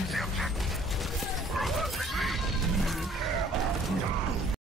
Defend.